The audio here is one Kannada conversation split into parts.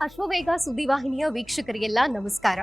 ಅಶ್ವವೇಗ ಸುದ್ದಿವಾಹಿನಿಯ ವೀಕ್ಷಕರಿಗೆಲ್ಲ ನಮಸ್ಕಾರ.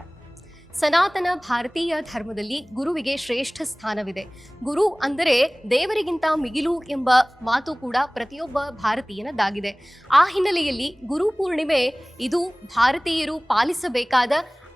ಸನಾತನ ಭಾರತೀಯ ಧರ್ಮದಲ್ಲಿ ಗುರುವಿಗೆ ಶ್ರೇಷ್ಠ ಸ್ಥಾನವಿದೆ. ಗುರು ಅಂದರೆ ದೇವರಿಗಿಂತ ಮಿಗಿಲು ಎಂಬ ಮಾತು ಕೂಡ ಪ್ರತಿಯೊಬ್ಬ ಭಾರತೀಯನದಾಗಿದೆ. ಆ ಹಿನ್ನೆಲೆಯಲ್ಲಿ ಗುರು ಪೂರ್ಣಿಮೆ ಇದು ಭಾರತೀಯರು ಪಾಲಿಸಬೇಕಾದ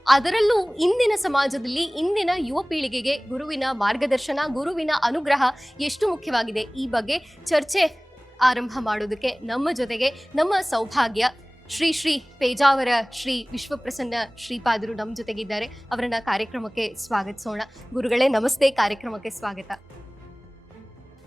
ಅದರಲ್ಲೂ ಇಂದಿನ ಸಮಾಜದಲ್ಲಿ ಇಂದಿನ ಯುವ ಪೀಳಿಗೆಗೆ ಗುರುವಿನ ಮಾರ್ಗದರ್ಶನ, ಗುರುವಿನ ಅನುಗ್ರಹ ಎಷ್ಟು ಮುಖ್ಯವಾಗಿದೆ? ಈ ಬಗ್ಗೆ ಚರ್ಚೆ ಆರಂಭ ಮಾಡೋದಕ್ಕೆ ನಮ್ಮ ಜೊತೆಗೆ ನಮ್ಮ ಸೌಭಾಗ್ಯ ಶ್ರೀ ಶ್ರೀ ಪೇಜಾವರ ಶ್ರೀ ವಿಶ್ವಪ್ರಸನ್ನ ಶ್ರೀಪಾದರು ನಮ್ಮ ಜೊತೆಗಿದ್ದಾರೆ. ಅವರನ್ನ ಕಾರ್ಯಕ್ರಮಕ್ಕೆ ಸ್ವಾಗತಿಸೋಣ. ಗುರುಗಳೇ, ನಮಸ್ತೆ. ಕಾರ್ಯಕ್ರಮಕ್ಕೆ ಸ್ವಾಗತ.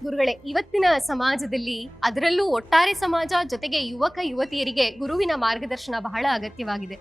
ಗುರುಗಳೇ, ಇವತ್ತಿನ ಸಮಾಜದಲ್ಲಿ ಅದರಲ್ಲೂ ಒಟ್ಟಾರೆ ಸಮಾಜ, ಜೊತೆಗೆ ಯುವಕ, ಯುವತಿಯರಿಗೆ ಗುರುವಿನ ಮಾರ್ಗದರ್ಶನ ಬಹಳ ಅಗತ್ಯವಾಗಿದೆ.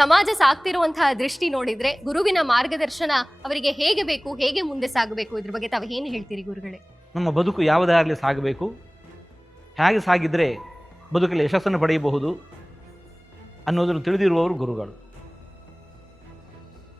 ಸಮಾಜ ಸಾಕ್ತಿರುವಂತಹ ದೃಷ್ಟಿ ನೋಡಿದ್ರೆ ಗುರುವಿನ ಮಾರ್ಗದರ್ಶನ ಅವರಿಗೆ ಹೇಗೆ ಬೇಕು, ಹೇಗೆ ಮುಂದೆ ಸಾಗಬೇಕು, ಇದ್ರ ಬಗ್ಗೆ ತಾವು ಏನು ಹೇಳ್ತೀರಿ ಗುರುಗಳೇ? ನಮ್ಮ ಬದುಕು ಯಾವುದೇ ಆಗಲಿ ಸಾಗಬೇಕು. ಹೇಗೆ ಸಾಗಿದ್ರೆ ಬದುಕಲ್ಲಿ ಯಶಸ್ಸನ್ನು ಪಡೆಯಬಹುದು ಅನ್ನೋದನ್ನು ತಿಳಿದಿರುವವರು ಗುರುಗಳು.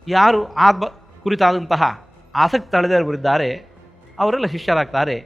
ಯಾರು ಆ ಕುರಿತಾದಂತಹ ಆಸಕ್ತಿ ತಳೆದವರಿದ್ದಾರೆ, ಅವರೆಲ್ಲ ಶಿಷ್ಯರಾಗ್ತಾರೆ.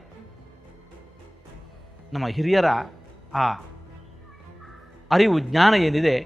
ನಮ್ಮ ಹಿರಿಯರ ಆ ಅರಿವು, ಜ್ಞಾನ ಏನಿದೆ,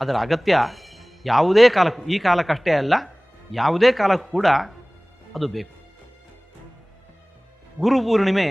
ಅದರ ಅಗತ್ಯ ಯಾವುದೇ ಕಾಲಕ್ಕೂ, ಈ ಕಾಲಕ್ಕಷ್ಟೇ ಅಲ್ಲ, ಯಾವುದೇ ಕಾಲಕ್ಕೂ ಕೂಡ ಅದು ಬೇಕು. ಗುರು ಪೂರ್ಣಿಮೆ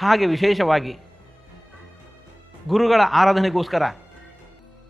ಹಾಗೆ ವಿಶೇಷವಾಗಿ ಗುರುಗಳ ಆರಾಧನೆಗೋಸ್ಕರ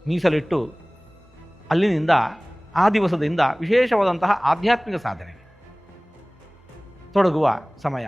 ಮೀಸಲಿಟ್ಟು ಅಲ್ಲಿನಿಂದ, ಆ ದಿವಸದಿಂದ ವಿಶೇಷವಾದಂತಹ ಆಧ್ಯಾತ್ಮಿಕ ಸಾಧನೆಗೆ ತೊಡಗುವ ಸಮಯ.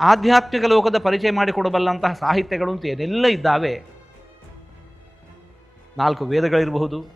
ಆಧ್ಯಾತ್ಮಿಕ ಲೋಕದ ಪರಿಚಯ ಮಾಡಿಕೊಡಬಲ್ಲಂತಹ ಸಾಹಿತ್ಯಗಳು ಅಂತ ಏನೆಲ್ಲ ಇದ್ದಾವೆ? ನಾಲ್ಕು ವೇದಗಳಿರಬಹುದು,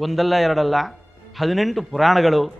ಒಂದಲ್ಲ ಎರಡಲ್ಲ, ಹದಿನೆಂಟು ಪುರಾಣಗಳು.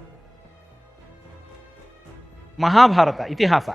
ಮಹಾಭಾರತ, ಇತಿಹಾಸ.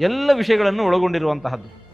ಎಲ್ಲ ವಿಷಯಗಳನ್ನು ಒಳಗೊಂಡಿರುವಂತಹದ್ದು.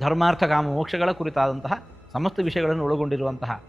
ಧರ್ಮಾರ್ಥ, ಕಾಮ, ಮೋಕ್ಷಗಳ ಕುರಿತಾದಂತಹ ಸಮಸ್ತ ವಿಷಯಗಳನ್ನು ಒಳಗೊಂಡಿರುವಂತಹ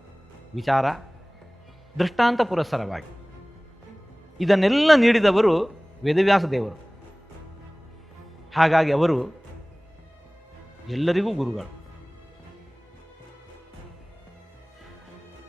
ವಿಚಾರ ದೃಷ್ಟಾಂತ ಪುರಸ್ಸರವಾಗಿ ಇದನ್ನೆಲ್ಲ ನೀಡಿದವರು ವೇದವ್ಯಾಸ ದೇವರು. ಹಾಗಾಗಿ ಅವರು ಎಲ್ಲರಿಗೂ ಗುರುಗಳು.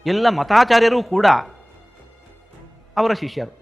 ಎಲ್ಲ ಮತಾಚಾರ್ಯರು ಕೂಡ ಅವರ ಶಿಷ್ಯರು.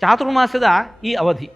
ಚಾತುರ್ಮಾಸದ ಈ ಅವಧಿ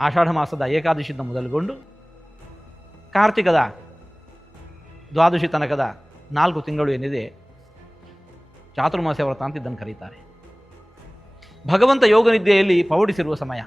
ಆಷಾಢ ಮಾಸದ ಏಕಾದಶಿಯಿಂದ ಮೊದಲುಗೊಂಡು ಕಾರ್ತಿಕದ ದ್ವಾದಶಿ ತನಕದ ನಾಲ್ಕು ತಿಂಗಳು ಏನಿದೆ ಚಾತುರ್ಮಾಸ ವ್ರತ ಅಂತ ಇದನ್ನು ಕರೀತಾರೆ. ಭಗವಂತ ಯೋಗನಿದ್ದೆಯಲ್ಲಿ ಪೌಡಿಸಿರುವ ಸಮಯ.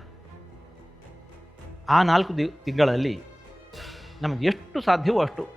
ಆ ನಾಲ್ಕು ದಿ, ತಿಂಗಳಲ್ಲಿ ನಮಗೆ ಎಷ್ಟು ಸಾಧ್ಯವೋ ಅಷ್ಟು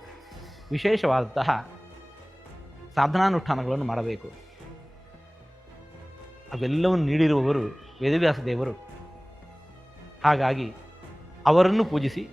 ವಿಶೇಷವಾದಂತಹ ಸಾಧನಾನುಷ್ಠಾನಗಳನ್ನು ಮಾಡಬೇಕು. ಅವೆಲ್ಲವನ್ನು ನೀಡಿರುವವರು ವೇದವ್ಯಾಸ ದೇವರು. ಹಾಗಾಗಿ ಅವರನ್ನು ಪೂಜಿಸಿ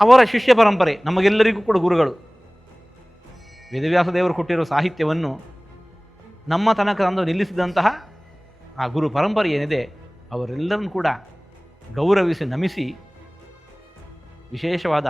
ಅವರ ಶಿಷ್ಯ ಪರಂಪರೆ, ನಮಗೆಲ್ಲರಿಗೂ ಕೂಡ ಗುರುಗಳು. ವೇದವ್ಯಾಸ ದೇವರು ಕೊಟ್ಟಿರುವ ಸಾಹಿತ್ಯವನ್ನು ನಮ್ಮ ತನಕ ತಂದು ನಿಲ್ಲಿಸಿದಂತಹ ಆ ಗುರು ಪರಂಪರೆ ಏನಿದೆ, ಅವರೆಲ್ಲರನ್ನು ಕೂಡ ಗೌರವಿಸಿ, ನಮಿಸಿ ವಿಶೇಷವಾದ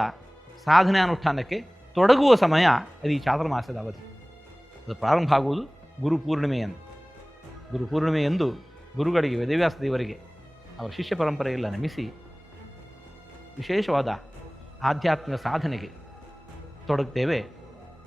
ಸಾಧನೆ ಅನುಷ್ಠಾನಕ್ಕೆ ತೊಡಗುವ ಸಮಯ ಅದು ಈ ಚಾತುರ್ಮಾಸದ ಅವಧಿ. ಅದು ಪ್ರಾರಂಭ ಆಗುವುದು ಗುರು ಪೂರ್ಣಿಮೆಯಂದು. ಗುರು ಪೂರ್ಣಿಮೆಯಂದು ಗುರುಗಳಿಗೆ, ವೇದವ್ಯಾಸ ದೇವರಿಗೆ ಅವರ ಶಿಷ್ಯ ಪರಂಪರೆಯೆಲ್ಲ ನಮಿಸಿ ವಿಶೇಷವಾದ ಆಧ್ಯಾತ್ಮಿಕ ಸಾಧನೆಗೆ ತೊಡಗ್ತೇವೆ.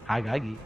ಹಾಗಾಗಿ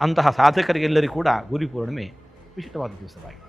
ಅಂತಹ ಸಾಧಕರಿಗೆಲ್ಲರಿಗೂ ಕೂಡ ಗುರಿ ಪೂರ್ಣಿಮೆ ವಿಶಿಷ್ಟವಾದ ದಿವಸವಾಗಿದೆ.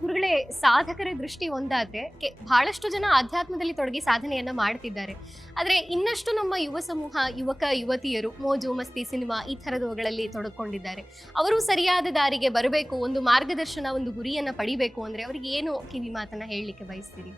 ಗುರುಗಳೇ ಸಾಧಕರ ದೃಷ್ಟಿ ಒಂದಾದ್ರೆ ಬಹಳಷ್ಟು ಜನ ಆಧ್ಯಾತ್ಮದಲ್ಲಿ ತೊಡಗಿ ಸಾಧನೆಯನ್ನ ಮಾಡ್ತಿದ್ದಾರೆ. ಆದ್ರೆ ಇನ್ನಷ್ಟು ನಮ್ಮ ಯುವ ಸಮೂಹ ಯುವಕ ಯುವತಿಯರು ಮೋಜು ಮಸ್ತಿ ಸಿನಿಮಾ ಈ ತರದವುಗಳಲ್ಲಿ ತೊಡಕೊಂಡಿದ್ದಾರೆ. ಅವರು ಸರಿಯಾದ ದಾರಿಗೆ ಬರಬೇಕು ಒಂದು ಮಾರ್ಗದರ್ಶನ ಒಂದು ಗುರಿಯನ್ನ ಪಡಿಬೇಕು ಅಂದ್ರೆ ಅವರಿಗೆ ಏನು ಕಿವಿ ಮಾತನ್ನ ಹೇಳಲಿಕ್ಕೆ ಬಯಸ್ತೀರಿ?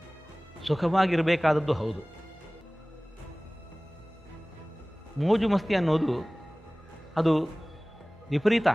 ಸುಖವಾಗಿರಬೇಕಾದದ್ದು ಹೌದು. ಮೋಜು ಮಸ್ತಿ ಅನ್ನೋದು ಅದು ವಿಪರೀತ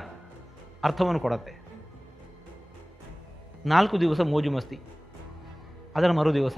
ಅರ್ಥವನ್ನು ಕೊಡುತ್ತೆ. ನಾಲ್ಕು ದಿವಸ ಮೋಜು ಮಸ್ತಿ, ಅದರ ಮರು ದಿವಸ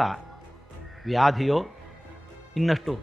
ವ್ಯಾಧಿಯೋ, ಇನ್ನಷ್ಟು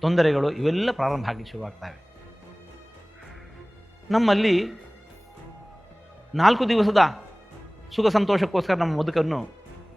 ತೊಂದರೆಗಳು ಇವೆಲ್ಲ ಪ್ರಾರಂಭ ಆಗಿ ಶುರುವಾಗ್ತವೆ. ನಮ್ಮಲ್ಲಿ ನಾಲ್ಕು ದಿವಸದ ಸುಖ ಸಂತೋಷಕ್ಕೋಸ್ಕರ ನಮ್ಮ ಮುದುಕನ್ನು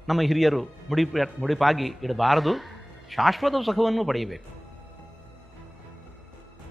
ನಮ್ಮ ಹಿರಿಯರು ಮುಡಿಪ ಮುಡಿಪಾಗಿ ಇಡಬಾರದು. ಶಾಶ್ವತ ಸುಖವನ್ನು ಪಡೆಯಬೇಕು.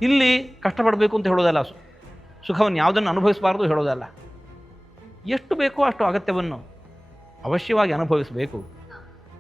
ಇಲ್ಲಿ ಕಷ್ಟಪಡಬೇಕು ಅಂತ ಹೇಳೋದಲ್ಲ ಸುಖವನ್ನು ಯಾವುದನ್ನು ಅನುಭವಿಸಬಾರ್ದು ಹೇಳೋದಲ್ಲ. ಎಷ್ಟು ಬೇಕೋ ಅಷ್ಟು ಅಗತ್ಯವನ್ನು ಅವಶ್ಯವಾಗಿ ಅನುಭವಿಸಬೇಕು.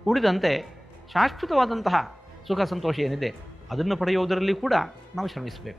ಉಳಿದಂತೆ ಶಾಶ್ವತವಾದಂತಹ ಸುಖ ಸಂತೋಷ ಏನಿದೆ ಅದನ್ನು ಪಡೆಯುವುದರಲ್ಲಿ ಕೂಡ ನಾವು ಶ್ರಮಿಸಬೇಕು.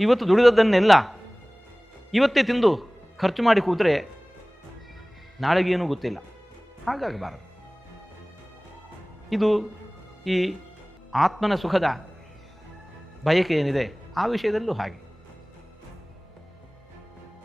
ಇವತ್ತು ದುಡಿದದ್ದನ್ನೆಲ್ಲ ಇವತ್ತೇ ತಿಂದು ಖರ್ಚು ಮಾಡಿ ಕೂತರೆ ನಾಳೆಗೇನೂ ಗೊತ್ತಿಲ್ಲ. ಹಾಗಾಗಬಾರದು. ಇದು ಈ ಆತ್ಮನ ಸುಖದ ಬಯಕೆ ಏನಿದೆ ಆ ವಿಷಯದಲ್ಲೂ ಹಾಗೆ.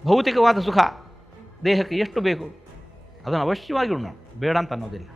ಭೌತಿಕವಾದ ಸುಖ, ದೇಹಕ್ಕೆ ಎಷ್ಟು ಬೇಕು ಅದನ್ನು ಅವಶ್ಯವಾಗಿ ಉಣ್ಣೋಣ. ಬೇಡ ಅಂತ ಅನ್ನೋದಿಲ್ಲ.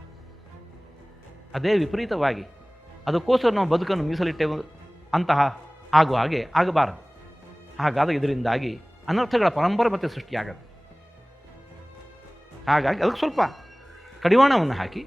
ಅದೇ ವಿಪರೀತವಾಗಿ ಅದಕ್ಕೋಸ್ಕರ ನಾವು ಬದುಕನ್ನು ಮೀಸಲಿಟ್ಟೆವು ಅಂತಹ ಆಗುವ ಹಾಗೆ ಆಗಬಾರದು. ಹಾಗಾದ ಇದರಿಂದಾಗಿ ಅನರ್ಥಗಳ ಪರಂಪರೆ ಮತ್ತೆ ಸೃಷ್ಟಿಯಾಗುತ್ತೆ ಹಾಗಾಗಿ ಅದಕ್ಕೆ ಸ್ವಲ್ಪ ಕಡಿವಾಣವನ್ನು ಹಾಕಿ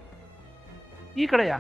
ಈ ಕಡೆಯ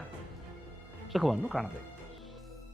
ಸುಖವನ್ನು ಕಾಣಬೇಕು.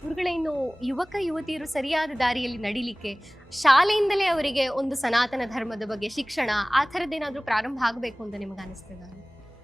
ಇನ್ನು ಯುವಕ ಯುವತಿಯರು ಸರಿಯಾದ ದಾರಿಯಲ್ಲಿ ನಡಿಲಿಕ್ಕೆ ಶಾಲೆಯಿಂದಲೇ ಅವರಿಗೆ ಒಂದು ಸನಾತನ ಧರ್ಮದ ಬಗ್ಗೆ ಶಿಕ್ಷಣ ಆ ಥರದ್ದೇನಾದರೂ ಪ್ರಾರಂಭ ಆಗಬೇಕು ಅಂತ ನಿಮಗೆ ಅನಿಸ್ತದ?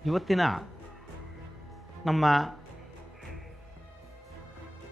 ಇವತ್ತಿನ ನಮ್ಮ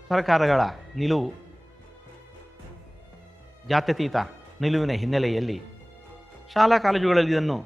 ಸರ್ಕಾರಗಳ ನಿಲುವು, ಜಾತ್ಯತೀತ ನಿಲುವಿನ ಹಿನ್ನೆಲೆಯಲ್ಲಿ ಶಾಲಾ ಕಾಲೇಜುಗಳಲ್ಲಿ ಇದನ್ನು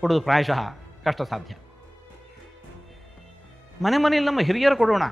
ಕೊಡೋದು ಪ್ರಾಯಶಃ ಕಷ್ಟ ಸಾಧ್ಯ ಮನೆ ಮನೆಯಲ್ಲಿ ನಮ್ಮ ಹಿರಿಯರು ಕೊಡೋಣ.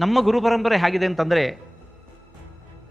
ನಮ್ಮ ಗುರು ಪರಂಪರೆ ಹೇಗಿದೆ ಅಂತಂದರೆ,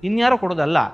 ಇನ್ಯಾರೋ ಕೊಡೋದಲ್ಲ.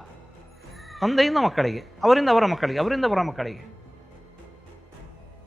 ತಂದೆಯಿಂದ ಮಕ್ಕಳಿಗೆ, ಅವರಿಂದ ಅವರ ಮಕ್ಕಳಿಗೆ, ಅವರಿಂದ ಅವರ ಮಕ್ಕಳಿಗೆ.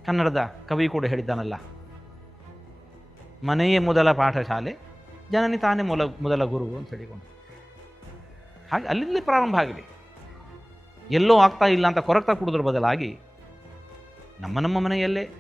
ಕನ್ನಡದ ಕವಿ ಕೂಡ ಹೇಳಿದ್ದಾನಲ್ಲ. ಮನೆಯೇ ಮೊದಲ ಪಾಠಶಾಲೆ, ಜನನಿ ತಾನೇ ಮೊಲ, ಮೊದಲ ಗುರು ಅಂತ ಹೇಳಿಕೊಂಡು. ಹಾಗೆ ಅಲ್ಲಿಂದಲೇ ಪ್ರಾರಂಭ ಆಗಲಿ ಎಲ್ಲೋ ಆಗ್ತಾ ಇಲ್ಲ ಅಂತ ಕೊರಗ್ತಾ ಕುಡಿದ್ರ ಬದಲಾಗಿ, ನಮ್ಮ ನಮ್ಮ ಮನೆಯಲ್ಲೇ,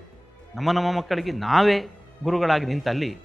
ನಮ್ಮ ನಮ್ಮ ಮಕ್ಕಳಿಗೆ ನಾವೇ ಗುರುಗಳಾಗಿ ನಿಂತಲ್ಲಿ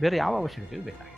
ಬೇರೆ ಯಾವ ಅವಶ್ಯಕತೆಯೂ ಬೇಕಾಗಿಲ್ಲ.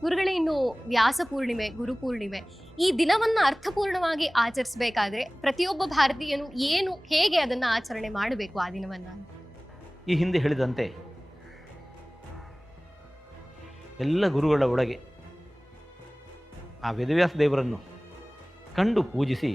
ಗುರುಗಳೇ ಇನ್ನು ವ್ಯಾಸ ಪೂರ್ಣಿಮೆ ಗುರು ಪೂರ್ಣಿಮೆ ಈ ದಿನವನ್ನು ಅರ್ಥಪೂರ್ಣವಾಗಿ ಆಚರಿಸಬೇಕಾದ್ರೆ ಪ್ರತಿಯೊಬ್ಬ ಭಾರತೀಯನು ಏನು ಹೇಗೆ ಅದನ್ನು ಆಚರಣೆ ಮಾಡಬೇಕು ಆ ದಿನವನ್ನು? ಈ ಹಿಂದೆ ಹೇಳಿದಂತೆ ಎಲ್ಲ ಗುರುಗಳ ಒಳಗೆ ಆ ವೇದವ್ಯಾಸ ದೇವರನ್ನು ಕಂಡು ಪೂಜಿಸಿ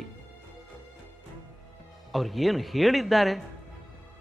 ಅವ್ರು ಏನು ಹೇಳಿದ್ದಾರೆ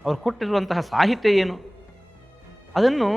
ಅವರು ಕೊಟ್ಟಿರುವಂತಹ ಸಾಹಿತ್ಯ ಏನು ಅದನ್ನು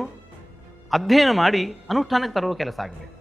ಅಧ್ಯಯನ ಮಾಡಿ ಅನುಷ್ಠಾನಕ್ಕೆ ತರುವ ಕೆಲಸ ಆಗಬೇಕು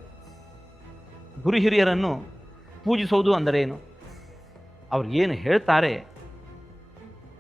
ಗುರು ಹಿರಿಯರನ್ನು ಪೂಜಿಸೋದು ಅಂದರೇನು ಅವ್ರು ಏನು ಹೇಳ್ತಾರೆ?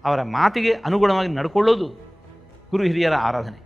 ಅವರ ಮಾತಿಗೆ ಅನುಗುಣವಾಗಿ ನಡ್ಕೊಳ್ಳೋದು ಗುರು ಹಿರಿಯರ ಆರಾಧನೆ.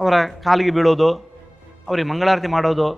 ಅವರ ಕಾಲಿಗೆ ಬೀಳೋದು, ಅವರಿಗೆ ಮಂಗಳಾರತಿ ಮಾಡೋದು,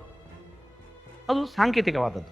ಅದು ಸಾಂಕೇತಿಕವಾದದ್ದು.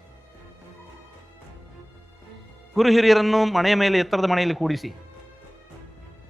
ಗುರು ಹಿರಿಯರನ್ನು ಮನೆಯ ಮೇಲೆ ಎತ್ತರದ ಮನೆಯಲ್ಲಿ ಕೂಡಿಸಿ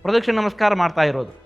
ಪ್ರದಕ್ಷಿಣೆ ನಮಸ್ಕಾರ ಮಾಡ್ತಾ ಇರೋದು.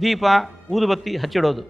ದೀಪ, ಊದುಬತ್ತಿ ಹಚ್ಚಿಡೋದು.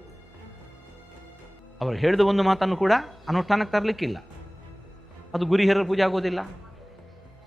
ಅವರು ಹೇಳಿದ ಒಂದು ಮಾತನ್ನು ಕೂಡ ಅನುಷ್ಠಾನಕ್ಕೆ ತರಲಿಕ್ಕಿಲ್ಲ. ಅದು ಗುರಿಹಿರರ ಪೂಜೆ ಆಗೋದಿಲ್ಲ.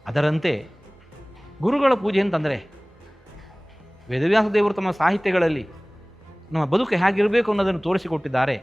ಅದರಂತೆ ಗುರುಗಳ ಪೂಜೆ ಅಂತಂದರೆ ವೇದವ್ಯಾಸ ದೇವರು ತಮ್ಮ ಸಾಹಿತ್ಯಗಳಲ್ಲಿ ನಮ್ಮ ಬದುಕು ಹೇಗಿರಬೇಕು ಅನ್ನೋದನ್ನು ತೋರಿಸಿಕೊಟ್ಟಿದ್ದಾರೆ.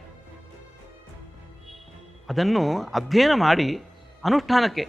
ಅದನ್ನು ಅಧ್ಯಯನ ಮಾಡಿ ಅನುಷ್ಠಾನಕ್ಕೆ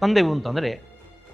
ತಂದೆವು ಅಂತಂದರೆ,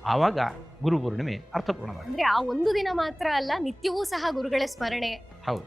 ಆವಾಗ ಗುರು ಪೂರ್ಣಿಮೆ ಅರ್ಥಪೂರ್ಣವಾಗಿದೆ. ಅಂದ್ರೆ ಆ ಒಂದು ದಿನ ಮಾತ್ರ ಅಲ್ಲ ನಿತ್ಯವೂ ಸಹ ಗುರುಗಳ ಸ್ಮರಣೆ ಹೌದು.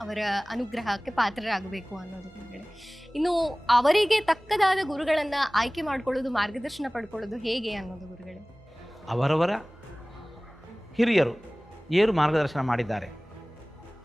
ಅವರ ಅನುಗ್ರಹಕ್ಕೆ ಪಾತ್ರರಾಗಬೇಕು ಅನ್ನೋದು ಗುರುಗಳೇ ಇನ್ನು ಅವರಿಗೆ ತಕ್ಕದಾದ ಗುರುಗಳನ್ನ ಆಯ್ಕೆ ಮಾಡ್ಕೊಳ್ಳೋದು ಮಾರ್ಗದರ್ಶನ ಪಡ್ಕೊಳ್ಳೋದು ಹೇಗೆ ಅನ್ನೋದು ಗುರುಗಳೇ? ಅವರವರ ಹಿರಿಯರು ಏನು ಮಾರ್ಗದರ್ಶನ ಮಾಡಿದ್ದಾರೆ?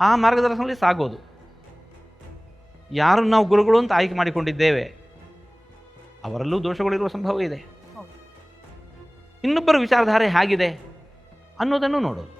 ಆ ಮಾರ್ಗದರ್ಶನದಲ್ಲಿ ಸಾಗೋದು. ಯಾರು ನಾವು ಗುರುಗಳು ಅಂತ ಆಯ್ಕೆ ಮಾಡಿಕೊಂಡಿದ್ದೇವೆ ಅವರಲ್ಲೂ ದೋಷಗಳಿರುವ ಸಂಭವ ಇದೆ. ಇನ್ನೊಬ್ಬರ ವಿಚಾರಧಾರೆ ಹೇಗಿದೆ ಅನ್ನೋದನ್ನು ನೋಡೋದು.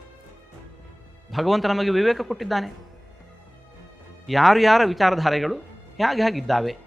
ಭಗವಂತ ನಮಗೆ ವಿವೇಕ ಕೊಟ್ಟಿದ್ದಾನೆ. ಯಾರು ಯಾರ ವಿಚಾರಧಾರೆಗಳು ಹೇಗೆ ಹೇಗಿದ್ದಾವೆ?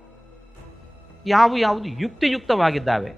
ಯಾವ ಯಾವುದು ಯುಕ್ತಿಯುಕ್ತವಾಗಿದ್ದಾವೆ?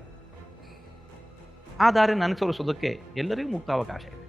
ಆ ದಾರಿಯನ್ನು ಅನುಸರಿಸೋದಕ್ಕೆ ಎಲ್ಲರಿಗೂ ಮುಕ್ತ ಅವಕಾಶ ಇದೆ.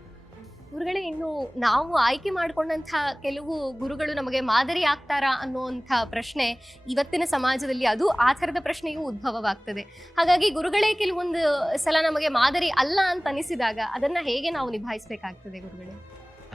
ಗುರುಗಳೇ, ಇನ್ನು ನಾವು ಆಯ್ಕೆ ಮಾಡಿಕೊಂಡಂತಹ ಕೆಲವು ಗುರುಗಳು ನಮಗೆ ಮಾದರಿ ಆಗ್ತಾರಾ ಅನ್ನುವಂಥ ಪ್ರಶ್ನೆ ಇವತ್ತಿನ ಸಮಾಜದಲ್ಲಿ ಅದು ಆ ಥರದ ಪ್ರಶ್ನೆಯೂ ಉದ್ಭವವಾಗ್ತದೆ. ಹಾಗಾಗಿ ಗುರುಗಳೇ, ಕೆಲವೊಂದು ಸಲ ನಮಗೆ ಮಾದರಿ ಅಲ್ಲ ಅಂತ ಅನಿಸಿದಾಗ ಅದನ್ನ ಹೇಗೆ ನಾವು ನಿಭಾಯಿಸಬೇಕಾಗ್ತದೆ ಗುರುಗಳೇ?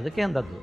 ಅದಕ್ಕೆ ಅಂದದ್ದು,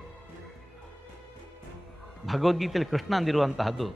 ಭಗವದ್ಗೀತೆಯಲ್ಲಿ ಕೃಷ್ಣ ಅಂದಿರುವಂತಹದ್ದು,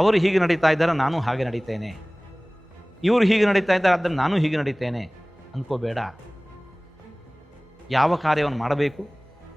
ಅವರು ಹೀಗೆ ನಡೀತಾ ಇದ್ದಾರೆ, ನಾನು ಹಾಗೆ ನಡೀತೇನೆ. ಇವರು ಹೀಗೆ ನಡೀತಾ ಇದ್ದಾರೆ, ಅದನ್ನು ನಾನು ಹೀಗೆ ನಡೀತೇನೆ ಅಂದ್ಕೋಬೇಡ ಯಾವ ಕಾರ್ಯವನ್ನು ಮಾಡಬೇಕು,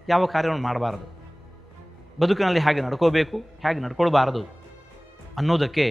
ಯಾವ ಕಾರ್ಯವನ್ನು ಮಾಡಬಾರದು, ಬದುಕಿನಲ್ಲಿ ಹೇಗೆ ನಡ್ಕೋಬೇಕು, ಹೇಗೆ ನಡ್ಕೊಳ್ಬಾರದು ಅನ್ನೋದಕ್ಕೆ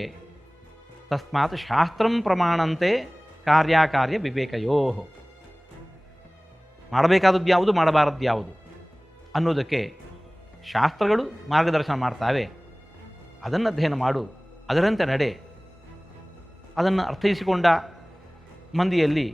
ತಸ್ಮಾತ್ ಶಾಸ್ತ್ರಂ ಪ್ರಮಾಣಂತೆ ಕಾರ್ಯಕಾರ್ಯ ವಿವೇಕಯೋ ಮಾಡಬೇಕಾದದ್ದು ಯಾವುದು, ಮಾಡಬಾರದ್ದು ಯಾವುದು ಅನ್ನೋದಕ್ಕೆ ಶಾಸ್ತ್ರಗಳು ಮಾರ್ಗದರ್ಶನ ಮಾಡ್ತಾವೆ. ಅದನ್ನು ಅಧ್ಯಯನ ಮಾಡು, ಅದರಂತೆ ನಡೆ. ಅದನ್ನು ಅರ್ಥೈಸಿಕೊಂಡ ಮಂದಿಯಲ್ಲಿ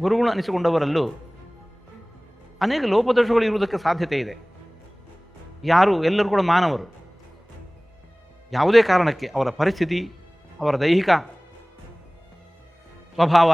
ಗುರುಗಳು ಅನಿಸಿಕೊಂಡವರಲ್ಲೂ ಅನೇಕ ಲೋಪದೋಷಗಳು ಇರುವುದಕ್ಕೆ ಸಾಧ್ಯತೆ ಇದೆ. ಯಾರು? ಎಲ್ಲರೂ ಕೂಡ ಮಾನವರು. ಯಾವುದೇ ಕಾರಣಕ್ಕೆ ಅವರ ಪರಿಸ್ಥಿತಿ, ಅವರ ದೈಹಿಕ ಸ್ವಭಾವ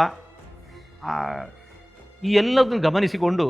ಈ ಎಲ್ಲದನ್ನು ಗಮನಿಸಿಕೊಂಡು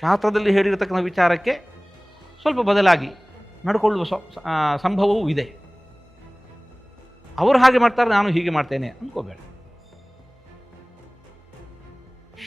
ಶಾಸ್ತ್ರದಲ್ಲಿ ಹೇಳಿರತಕ್ಕಂಥ ವಿಚಾರಕ್ಕೆ ಸ್ವಲ್ಪ ಬದಲಾಗಿ ನಡ್ಕೊಳ್ಳುವ ಸಂಭವವೂ ಇದೆ. ಅವರು ಹಾಗೆ ಮಾಡ್ತಾರೆ, ನಾನು ಹೀಗೆ ಮಾಡ್ತೇನೆ ಅನ್ಕೋಬೇಡ.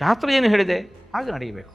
ಶಾಸ್ತ್ರ ಏನು ಹೇಳಿದೆ? ಹಾಗೆ ನಡೆಯಬೇಕು.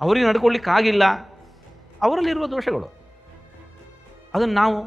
ಅವರಿಗೆ ನಡ್ಕೊಳ್ಳಿಕ್ಕಾಗಿಲ್ಲ ಅವರಲ್ಲಿರುವ ದೋಷಗಳು. ಅದನ್ನು ನಾವು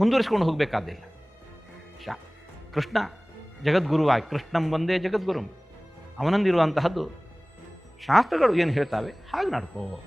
ಮುಂದುವರಿಸ್ಕೊಂಡು ಹೋಗಬೇಕಾದಿಲ್ಲ ಶಾ, ಕೃಷ್ಣ ಜಗದ್ಗುರುವಾಗಿ, ಕೃಷ್ಣಂ ಒಂದೇ ಜಗದ್ಗುರು. ಅವನಂದಿರುವಂತಹದ್ದು ಶಾಸ್ತ್ರಗಳು ಏನು ಹೇಳ್ತಾವೆ? ಹಾಗೆ ನಡ್ಕೋ.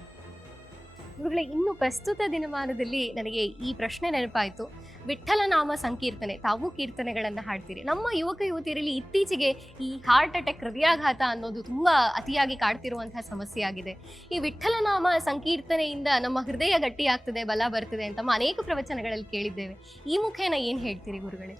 ಗುರುಗಳೇ, ಇನ್ನು ಪ್ರಸ್ತುತ ದಿನಮಾನದಲ್ಲಿ ನನಗೆ ಈ ಪ್ರಶ್ನೆ ನೆನಪಾಯಿತು. ವಿಠ್ಠಲನಾಮ ಸಂಕೀರ್ತನೆ, ತಾವು ಕೀರ್ತನೆಗಳನ್ನು ಹಾಡ್ತೀರಿ. ನಮ್ಮ ಯುವಕ ಯುವತಿಯರಲ್ಲಿ ಇತ್ತೀಚೆಗೆ ಈ ಹಾರ್ಟ್ ಅಟ್ಯಾಕ್ ಹೃದಯಾಘಾತ ಅನ್ನೋದು ತುಂಬಾ ಅತಿಯಾಗಿ ಕಾಡ್ತಿರುವಂತಹ ಸಮಸ್ಯೆ ಆಗಿದೆ. ಈ ವಿಠ್ಠಲನಾಮ ಸಂಕೀರ್ತನೆಯಿಂದ ನಮ್ಮ ಹೃದಯ ಗಟ್ಟಿಯಾಗ್ತದೆ, ಬಲ ಬರ್ತದೆ ಅಂತ ಅನೇಕ ಪ್ರವಚನಗಳಲ್ಲಿ ಕೇಳಿದ್ದೇವೆ. ಈ ಮುಖೇನ ಏನು ಹೇಳ್ತೀರಿ ಗುರುಗಳೇ?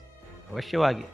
ಅವಶ್ಯವಾಗಿ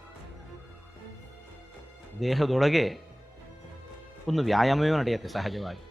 ದೇಹದೊಳಗೆ ಒಂದು ವ್ಯಾಯಾಮವೇ ನಡೆಯುತ್ತೆ ಸಹಜವಾಗಿ.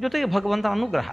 ಜೊತೆಗೆ ಭಗವಂತ ಅನುಗ್ರಹ.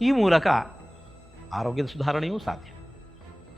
ಈ ಮೂಲಕ ಆರೋಗ್ಯದ ಸುಧಾರಣೆಯೂ ಸಾಧ್ಯ.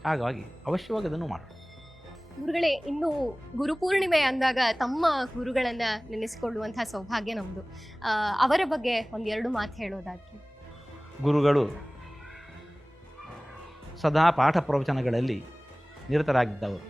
ಹಾಗಾಗಿ ಅವಶ್ಯವಾಗಿ ಅದನ್ನು ಮಾಡೋಣ ಗುರುಗಳೇ ಇನ್ನು ಗುರುಪೂರ್ಣಿಮೆ ಅಂದಾಗ ತಮ್ಮ ಗುರುಗಳನ್ನು ನೆನೆಸಿಕೊಳ್ಳುವಂತಹ ಸೌಭಾಗ್ಯ ನಮ್ಮದು ಅವರ ಬಗ್ಗೆ ಒಂದೆರಡು ಮಾತು ಹೇಳೋದಾಗಿ ಗುರುಗಳು ಸದಾ ಪಾಠ ಪ್ರವಚನಗಳಲ್ಲಿ ನಿರತರಾಗಿದ್ದವರು.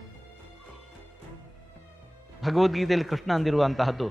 ಭಗವದ್ಗೀತೆಯಲ್ಲಿ ಕೃಷ್ಣ ಅಂದಿರುವಂತಹದ್ದು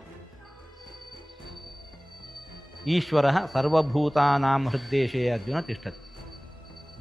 ಈಶ್ವರ ಸರ್ವಭೂತಾನಾಂ ಹೃದ್ದೇಶೇ ಅರ್ಜುನ ತಿಷ್ಠತಿ.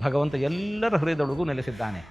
ಭಗವಂತ ಎಲ್ಲರ ಹೃದಯದೊಳಗೂ ನೆಲೆಸಿದ್ದಾನೆ.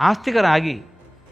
ಆಸ್ತಿಕರಾಗಿ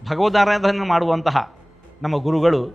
ಭಗವದಾರಾಧನೆ ಮಾಡುವಂತಹ ನಮ್ಮ ಗುರುಗಳು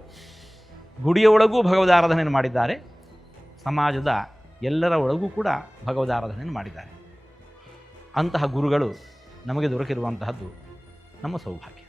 ಗುಡಿಯ ಒಳಗೂ ಭಗವದಾರಾಧನೆಯನ್ನು ಮಾಡಿದ್ದಾರೆ. ಸಮಾಜದ ಎಲ್ಲರ ಒಳಗೂ ಕೂಡ ಭಗವದಾರಾಧನೆಯನ್ನು ಮಾಡಿದ್ದಾರೆ. ಅಂತಹ ಗುರುಗಳು ನಮಗೆ ದೊರಕಿರುವಂತಹದ್ದು ನಮ್ಮ ಸೌಭಾಗ್ಯ.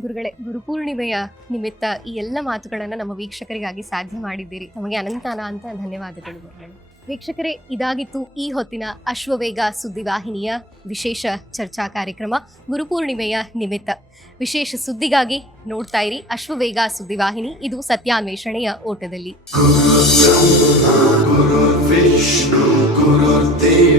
ಗುರುಗಳೇ, ಗುರುಪೂರ್ಣಿಮೆಯ ನಿಮಿತ್ತ ಈ ಎಲ್ಲ ಮಾತುಗಳನ್ನು ನಮ್ಮ ವೀಕ್ಷಕರಿಗಾಗಿ ಸಾಧ್ಯ ಮಾಡಿದ್ದೀರಿ. ನಮಗೆ ಅನಂತಾನ ಅಂತ ಧನ್ಯವಾದಗಳು ಗುರುಗಳೇ. ವೀಕ್ಷಕರೇ, ಇದಾಗಿತ್ತು ಈ ಹೊತ್ತಿನ ಅಶ್ವವೇಗ ಸುದ್ದಿವಾಹಿನಿಯ ವಿಶೇಷ ಚರ್ಚಾ ಕಾರ್ಯಕ್ರಮ, ಗುರುಪೂರ್ಣಿಮೆಯ ನಿಮಿತ್ತ. ವಿಶೇಷ ಸುದ್ದಿಗಾಗಿ ನೋಡ್ತಾ ಇರಿ ಅಶ್ವವೇಗ ಸುದ್ದಿವಾಹಿನಿ ಇದು ಸತ್ಯಾನ್ವೇಷಣೆಯ ಓಟದಲ್ಲಿ.